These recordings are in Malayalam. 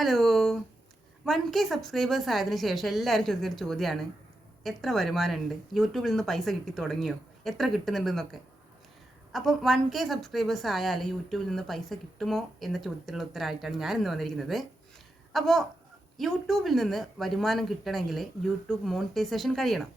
ഹലോ വൺ കെ സബ്സ്ക്രൈബേഴ്സ് ആയതിനു ശേഷം എല്ലാവരും ഒരു ചോദ്യമാണ് എത്ര വരുമാനമുണ്ട്? യൂട്യൂബിൽ നിന്ന് പൈസ കിട്ടി തുടങ്ങിയോ? എത്ര കിട്ടുന്നുണ്ടെന്നൊക്കെ. അപ്പം വൺ കെ സബ്സ്ക്രൈബേഴ്സ് ആയാൽ യൂട്യൂബിൽ നിന്ന് പൈസ കിട്ടുമോ എന്ന ചോദ്യത്തിനുള്ള ഉത്തരമായിട്ടാണ് ഞാൻ ഇന്ന് വന്നിരിക്കുന്നത് അപ്പോൾ യൂട്യൂബിൽ നിന്ന് വരുമാനം കിട്ടണമെങ്കിൽ യൂട്യൂബ് മോണിറ്റൈസേഷൻ കഴിയണം.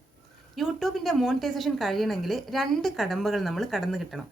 യൂട്യൂബിന്റെ മോണിറ്റൈസേഷൻ കഴിയണമെങ്കിൽ രണ്ട് കടമ്പകൾ നമ്മൾ കടന്നു കിട്ടണം.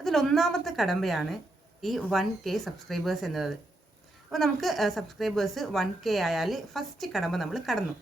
അതിലൊന്നാമത്തെ കടമ്പയാണ് ഈ വൺ കെ സബ്സ്ക്രൈബേഴ്സ് എന്നത്. അപ്പോൾ നമുക്ക് സബ്സ്ക്രൈബേഴ്സ് വൺ കെ ആയാൽ ഫസ്റ്റ് കടമ്പ നമ്മൾ കടന്നു.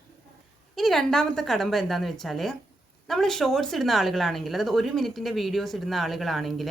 ഇനി രണ്ടാമത്തെ കടമ്പ എന്താണെന്ന് വെച്ചാൽ നമ്മൾ ഷോർട്സ് ഇടുന്ന ആളുകളാണെങ്കിൽ അതായത് ഒരു മിനിറ്റിന്റെ വീഡിയോസ് ഇടുന്ന ആളുകളാണെങ്കിൽ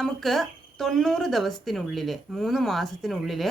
നമുക്ക് തൊണ്ണൂറ് ദിവസത്തിനുള്ളിൽ മൂന്ന് മാസത്തിനുള്ളിൽ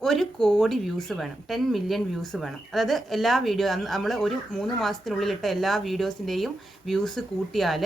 ഒരു കോടി വ്യൂസ് വേണം ടെൻ മില്യൺ വ്യൂസ് വേണം. അതായത് എല്ലാ വീഡിയോ നമ്മൾ ഒരു മൂന്ന് മാസത്തിനുള്ളിൽ ഇട്ട എല്ലാ വീഡിയോസിന്റെയും വ്യൂസ് കൂട്ടിയാൽ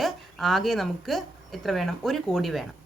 ആകെ നമുക്ക് എത്ര വേണം? ഒരു കോടി വേണം.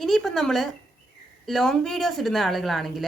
ഇനിയിപ്പം നമ്മൾ ലോങ് വീഡിയോസ് ഇടുന്ന ആളുകളാണെങ്കിൽ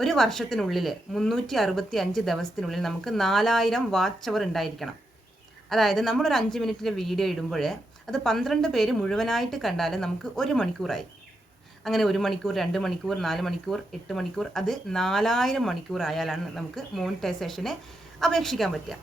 ഒരു വർഷത്തിനുള്ളിൽ മുന്നൂറ്റി അറുപത്തി അഞ്ച് ദിവസത്തിനുള്ളിൽ നമുക്ക് നാലായിരം വാച്ച് അവർ ഉണ്ടായിരിക്കണം. അതായത് നമ്മളൊരു അഞ്ച് മിനിറ്റിന്റെ വീഡിയോ ഇടുമ്പോൾ അത് പന്ത്രണ്ട് പേര് മുഴുവനായിട്ട് കണ്ടാൽ നമുക്ക് ഒരു മണിക്കൂറായി. അങ്ങനെ ഒരു മണിക്കൂർ രണ്ട് മണിക്കൂർ നാല് മണിക്കൂർ എട്ട് മണിക്കൂർ അത് നാലായിരം മണിക്കൂർ ആയാലാണ് നമുക്ക് മോണിറ്റൈസേഷന് അപേക്ഷിക്കാൻ പറ്റുക.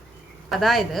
അതായത്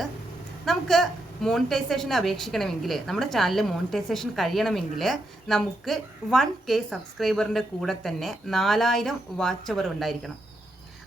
നമുക്ക് മോണിറ്റൈസേഷന് അപേക്ഷിക്കണമെങ്കിൽ നമ്മുടെ ചാനൽ മോണിറ്റൈസേഷൻ കഴിയണമെങ്കിൽ നമുക്ക് വൺ കെ സബ്സ്ക്രൈബറിന്റെ കൂടെ തന്നെ നാലായിരം വാച്ച് അവർ ഉണ്ടായിരിക്കണം.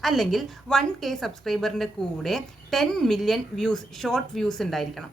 അല്ലെങ്കിൽ വൺ കെ സബ്സ്ക്രൈബറിന്റെ കൂടെ ten million views short views ഉണ്ടായിരിക്കണം.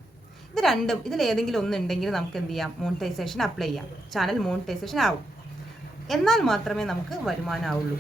ഇത് രണ്ടും ഇതിൽ ഏതെങ്കിലും ഒന്നുണ്ടെങ്കിൽ നമുക്ക് എന്ത് ചെയ്യാം? മോണിറ്റൈസേഷൻ അപ്ലൈ ചെയ്യാം. ചാനൽ മോണിറ്റൈസേഷൻ ആവും. എന്നാൽ മാത്രമേ നമുക്ക് വരുമാനമാവുള്ളൂ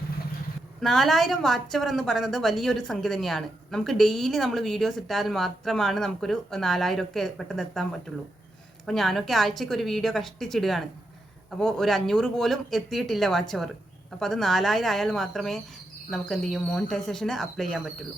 നാലായിരം അവർ എന്ന് പറയുന്നത് വലിയൊരു സംഖ്യ തന്നെയാണ്. നമുക്ക് ഡെയിലി നമ്മൾ വീഡിയോസ് ഇട്ടാൽ മാത്രമാണ് നമുക്കൊരു നാലായിരം ഒക്കെ പെട്ടെന്ന് എത്താൻ പറ്റുള്ളൂ. അപ്പോൾ ഞാനൊക്കെ ആഴ്ചയ്ക്ക് ഒരു വീഡിയോ കഷ്ടിച്ചിടുകയാണ്. അപ്പോൾ ഒരു അഞ്ഞൂറ് പോലും എത്തിയിട്ടില്ല വാച്ച് അവർ അപ്പോൾ അത് നാലായിരം ആയാൽ മാത്രമേ നമുക്ക് എന്ത് ചെയ്യും? മോണിറ്റൈസേഷന് അപ്ലൈ ചെയ്യാൻ പറ്റുള്ളൂ.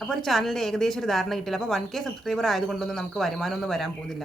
അപ്പോൾ ഒരു ചാനലിന്റെ ഏകദേശം ഒരു ധാരണ കിട്ടില്ല അപ്പോൾ വൺ കെ സബ്സ്ക്രൈബർ ആയതുകൊണ്ടൊന്നും നമുക്ക് വരുമാനമൊന്നും വരാൻ പോകുന്നില്ല.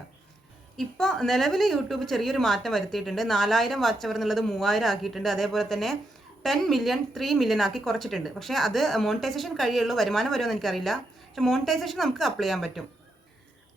ഇപ്പോൾ നിലവിൽ യൂട്യൂബ് ചെറിയൊരു മാറ്റം വരുത്തിയിട്ടുണ്ട്. നാലായിരം വാച്ചവർ എന്നുള്ളത് മൂവായിരം ആക്കിയിട്ടുണ്ട്. അതേപോലെ തന്നെ ടെൻ മില്യൺ ത്രീ മില്യൺ ആക്കി കുറച്ചിട്ടുണ്ട്. പക്ഷേ അത് മോണിറ്റൈസേഷൻ കഴിയുള്ളൂ വരുമാനം വരുമെന്ന് എനിക്കറിയില്ല. പക്ഷെ മോണിറ്റൈസേഷൻ നമുക്ക് അപ്ലൈ ചെയ്യാൻ പറ്റും.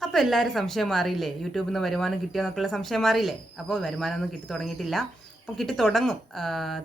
അപ്പോൾ എല്ലാവരും സംശയം മാറിയില്ലേ? യൂട്യൂബിൽ നിന്ന് വരുമാനം കിട്ടിയോ എന്നൊക്കെയുള്ള സംശയം മാറിയില്ലേ? അപ്പോൾ വരുമാനമൊന്നും കിട്ടി തുടങ്ങിയിട്ടില്ല. അപ്പം കിട്ടി തുടങ്ങും.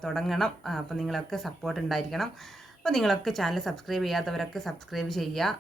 തുടങ്ങണം. അപ്പോൾ നിങ്ങളൊക്കെ സപ്പോർട്ട് ഉണ്ടായിരിക്കണം. അപ്പോൾ നിങ്ങളൊക്കെ ചാനൽ സബ്സ്ക്രൈബ് ചെയ്യാത്തവരൊക്കെ സബ്സ്ക്രൈബ് ചെയ്യുക.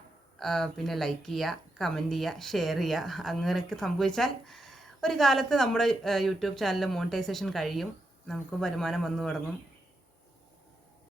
പിന്നെ ലൈക്ക് ചെയ്യുക കമന്റ് ചെയ്യുക ഷെയർ ചെയ്യുക. അങ്ങനെയൊക്കെ സംഭവിച്ചാൽ ഒരു കാലത്ത് നമ്മുടെ യൂട്യൂബ് ചാനൽ മോണിറ്റൈസേഷൻ കഴിയും. നമുക്ക് വരുമാനം വന്നു തുടങ്ങും.